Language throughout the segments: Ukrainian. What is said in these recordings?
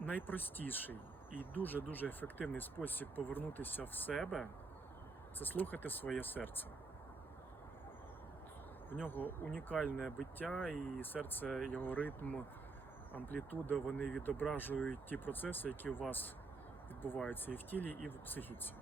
найпростіший і дуже-дуже ефективний спосіб повернутися в себе це слухати своє серце. В нього унікальне биття, і серце, його ритм, амплітуда, вони відображують ті процеси, які у вас відбуваються і в тілі, і в психіці.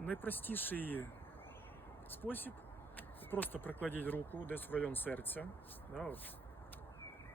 Найпростіший спосіб просто прикладіть руку десь в район серця. Да, от.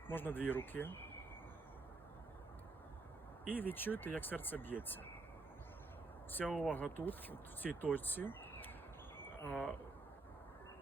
Можна дві руки. І відчуйте, як серце б'ється. Вся увага тут, в цій точці.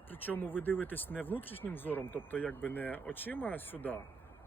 Причому ви дивитесь не внутрішнім зором, тобто якби не очима сюди,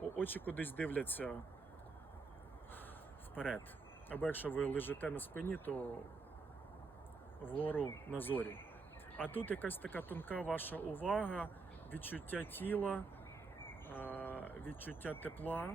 о- очі кудись дивляться вперед. Або якщо ви лежите на спині, то вгору на зорі. А тут якась така тонка ваша увага, відчуття тіла, відчуття тепла.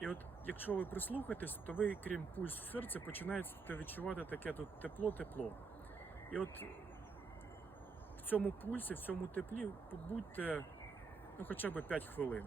І от якщо ви прислухаєтесь, то ви, крім пульсу серця, починаєте відчувати таке тут тепло-тепло. І от в цьому пульсі, в цьому теплі побудьте ну, хоча б 5 хвилин.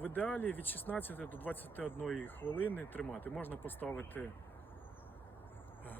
В ідеалі від 16 до 21 хвилини тримати. Можна поставити е,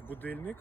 будильник,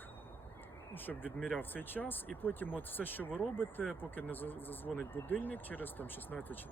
ну, щоб відміряв цей час, і потім от все, що ви робите, поки не зазвонить будильник через там 16 чи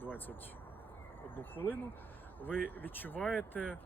21 хвилину, ви відчуваєте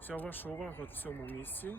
вся ваша увага в цьому місці,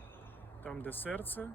там, де серце,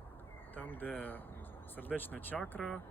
там, де сердечна чакра,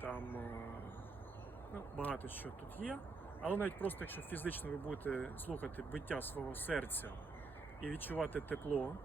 там е, ну, багато що тут є. Але навіть просто якщо фізично ви будете слухати биття свого серця і відчувати тепло,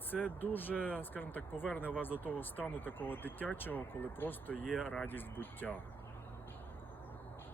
це дуже, скажімо так, поверне вас до того стану такого дитячого, коли просто є радість буття.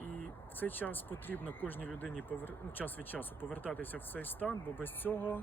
І в цей час потрібно кожній людині повер... ну, час від часу повертатися в цей стан, бо без цього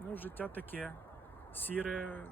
ну, життя таке сіре,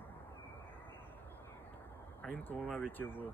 а інколи навіть і в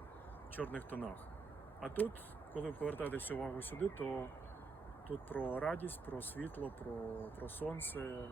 чорних тонах. А тут, коли ви повертаєтеся увагу сюди, то тут про радість, про світло, про, про сонце,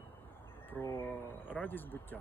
про радість буття.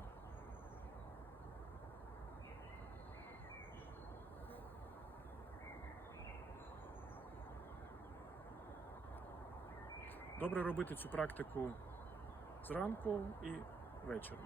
Добре робити цю практику зранку і вечором.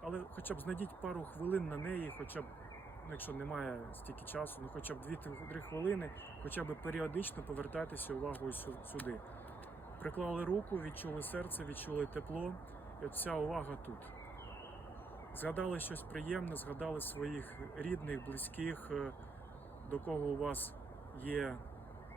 Але хоча б знайдіть пару хвилин на неї, хоча б, ну, якщо немає стільки часу, ну хоча б 2-3 хвилини, хоча б періодично повертайтеся увагою сюди. Приклали руку, відчули серце, відчули тепло, і от вся увага тут. Згадали щось приємне, згадали своїх рідних, близьких, е, до кого у вас є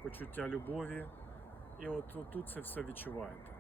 почуття любові. І от тут це все відчуваєте.